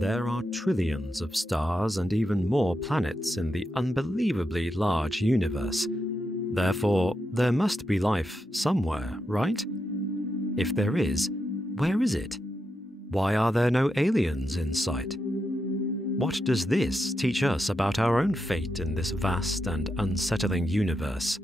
There are trillions of stars and even more planets in the unbelievably large universe. Therefore, there must be life somewhere, right? If there is, where is it? Why are there no aliens in sight? What does this teach us about our own fate in this vast and unsettling universe?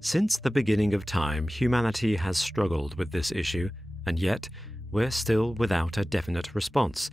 Since the beginning of time, humanity has struggled with this issue, and yet we're still without a definite response.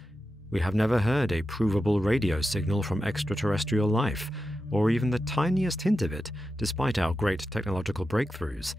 We have never heard a provable radio signal from extraterrestrial life, or even the tiniest hint of it, despite our great technological breakthroughs.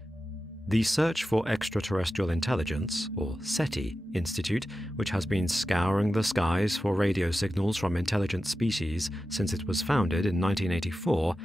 The Search for Extraterrestrial Intelligence, or SETI, Institute, which has been scouring the skies for radio signals from intelligent species since it was founded in 1984,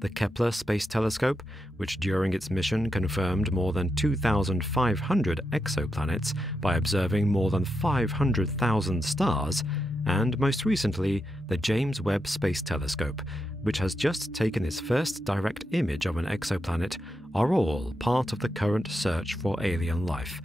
the Kepler Space Telescope, which during its mission confirmed more than 2,500 exoplanets by observing more than 500,000 stars, and most recently, the James Webb Space Telescope, which has just taken its first direct image of an exoplanet, are all part of the current search for alien life.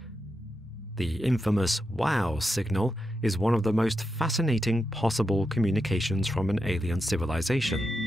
The infamous WOW signal is one of the most fascinating possible communications from an alien civilization.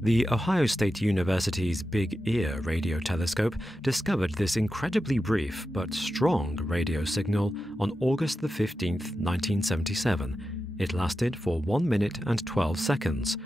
The Ohio State University's Big Ear radio telescope discovered this incredibly brief but strong radio signal on August 15, 1977. It lasted for 1 minute and 12 seconds.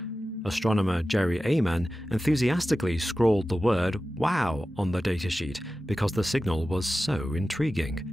Astronomer Jerry Ehman enthusiastically scrawled the word WOW on the datasheet because the signal was so intriguing.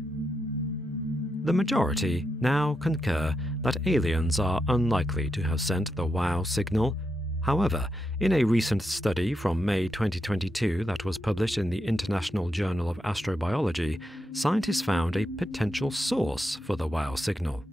The majority now concur that aliens are unlikely to have sent the WOW signal However, in a recent study from May 2022 that was published in the International Journal of Astrobiology, scientists found a potential source for the WOW signal.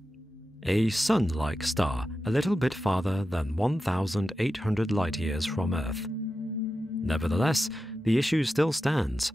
A sun like star a little bit farther than 1,800 light years from Earth. Nevertheless, the issue still stands.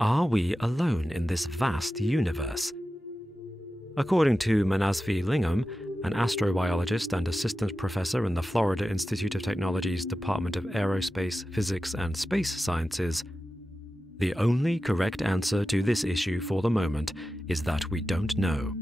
Are we alone in this vast universe? According to Manasvi Lingam, an astrobiologist and assistant professor in the Florida Institute of Technology's Department of Aerospace, Physics, and Space Sciences. The only correct answer to this issue for the moment is that we don't know.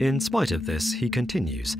In spite of this, he continues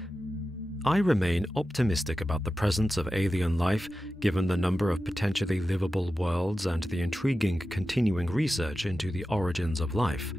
I remain optimistic about the presence of alien life given the number of potentially livable worlds and the intriguing continuing research into the origins of life.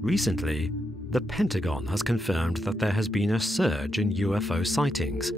Recently, the Pentagon has confirmed that there has been a surge in UFO sightings.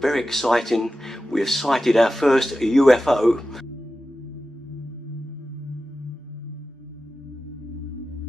Very exciting. We've sighted our first UFO.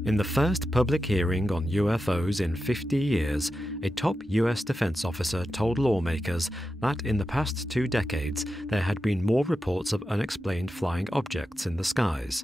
In the first public hearing on UFOs in 50 years, a top US defense officer told lawmakers that in the past two decades there had been more reports of unexplained flying objects in the skies.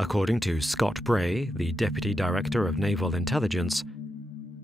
According to Scott Bray, the Deputy Director of Naval Intelligence,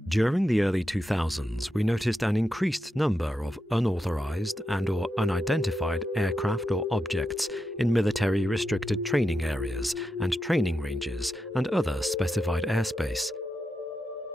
during the early 2000s, we noticed an increased number of unauthorized and or unidentified aircraft or objects in military restricted training areas and training ranges and other specified airspace.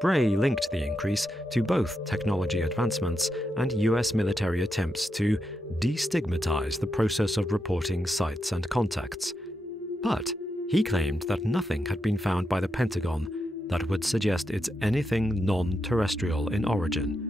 Bray linked the increase to both technology advancements and US military attempts to destigmatize the process of reporting sites and contacts. But he claimed that nothing had been found by the Pentagon that would suggest it's anything non terrestrial in origin.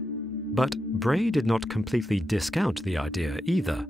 But Bray did not completely discount the idea either.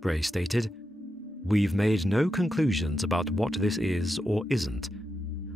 Bray stated, We've made no conclusions about what this is or isn't,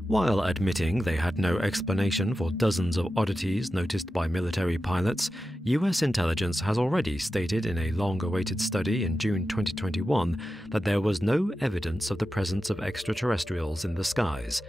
while admitting they had no explanation for dozens of oddities noticed by military pilots, US intelligence has already stated in a long awaited study in June 2021 that there was no evidence of the presence of extraterrestrials in the skies.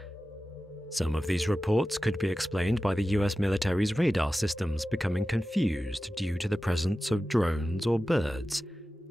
Some of these reports could be explained by the US military's radar systems becoming confused due to the presence of drones or birds.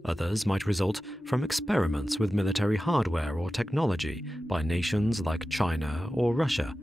Others might result from experiments with military hardware or technology by nations like China or Russia.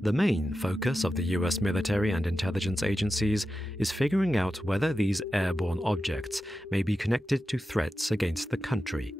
The main focus of the US military and intelligence agencies is figuring out whether these airborne objects may be connected to threats against the country.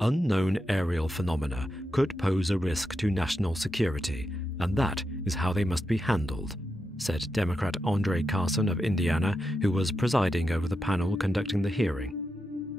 Unknown aerial phenomena could pose a risk to national security, and that is how they must be handled said Democrat Andre Carson of Indiana, who was presiding over the panel conducting the hearing.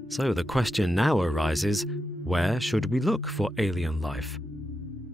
So the question now arises where should we look for alien life?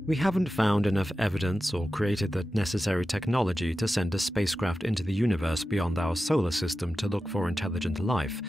We haven't found enough evidence or created the necessary technology to send a spacecraft into the universe beyond our solar system to look for intelligent life.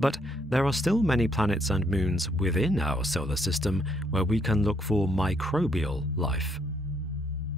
But there are still many planets and moons within our solar system where we can look for microbial life.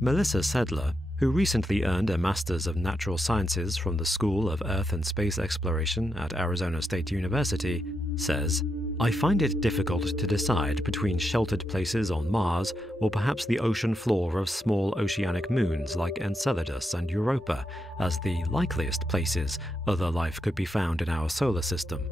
Melissa Sedler, who recently earned a Master's of Natural Sciences from the School of Earth and Space Exploration at Arizona State University, says, I find it difficult to decide between sheltered places on Mars or perhaps the ocean floor of small oceanic moons like Enceladus and Europa as the likeliest places other life could be found in our solar system.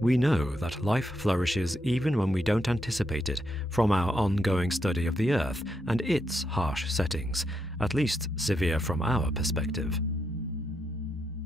We know that life flourishes even when we don't anticipate it from our ongoing study of the Earth and its harsh settings, at least severe from our perspective.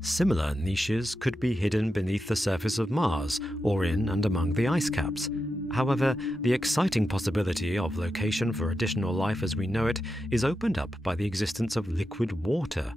Similar niches could be hidden beneath the surface of Mars or in and among the ice caps. However, the exciting possibility of location for additional life as we know it is opened up by the existence of liquid water.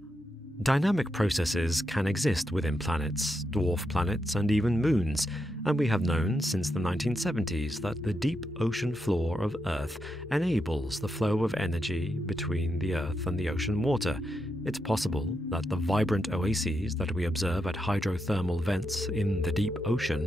Dynamic processes can exist within planets, dwarf planets, and even moons, and we have known since the 1970s that the deep ocean floor of Earth enables the flow of energy between the Earth and the ocean water, it's possible that the vibrant oases that we observe at hydrothermal vents in the deep ocean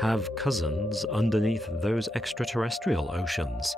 have cousins underneath those extraterrestrial oceans.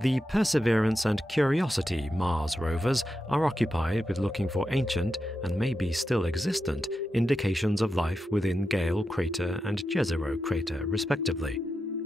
The Perseverance and Curiosity Mars rovers are occupied with looking for ancient, and maybe still existent, indications of life within Gale Crater and Jezero Crater, respectively.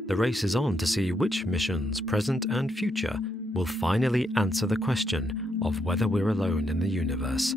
The race is on to see which missions, present and future, will finally answer the question of whether we're alone in the universe.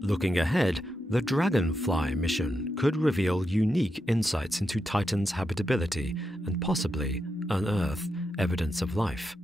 Looking ahead, the Dragonfly mission could reveal unique insights into Titan's habitability and possibly unearth evidence of life.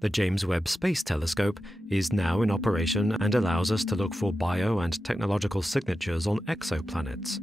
The James Webb Space Telescope is now in operation and allows us to look for bio and technological signatures on exoplanets.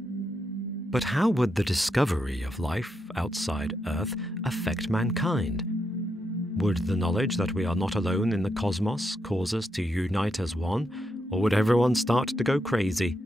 But how would the discovery of life outside Earth affect mankind? Would the knowledge that we are not alone in the cosmos cause us to unite as one, or would everyone start to go crazy?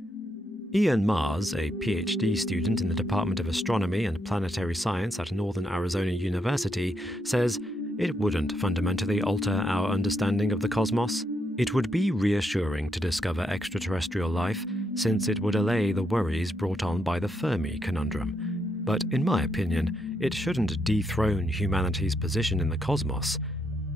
Ian Mars, a PhD student in the Department of Astronomy and Planetary Science at Northern Arizona University, says it wouldn't fundamentally alter our understanding of the cosmos. It would be reassuring to discover extraterrestrial life, since it would allay the worries brought on by the Fermi conundrum but in my opinion, it shouldn't dethrone humanity's position in the cosmos.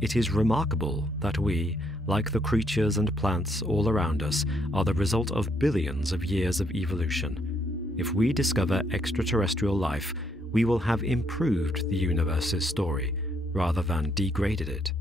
It is remarkable that we, like the creatures and plants all around us, are the result of billions of years of evolution. If we discover extraterrestrial life, we will have improved the universe's story rather than degraded it.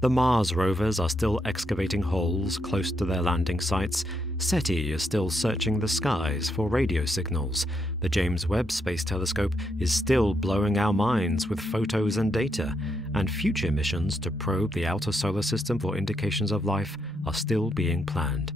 The Mars rovers are still excavating holes close to their landing sites. SETI is still searching the skies for radio signals. The James Webb Space Telescope is still blowing our minds with photos and data. And future missions to probe the outer solar system for indications of life are still being planned.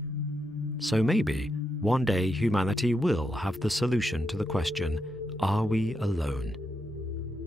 So maybe one day humanity will have the solution to the question are we alone?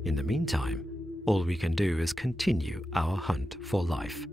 In the meantime, all we can do is continue our hunt for life.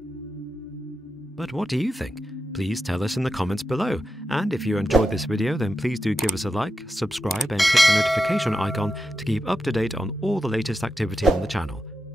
But what do you think? Please tell us in the comments below. And if you enjoyed this video, then please do give us a like, subscribe, and click the notification icon to keep up to date on all the latest activity on the channel.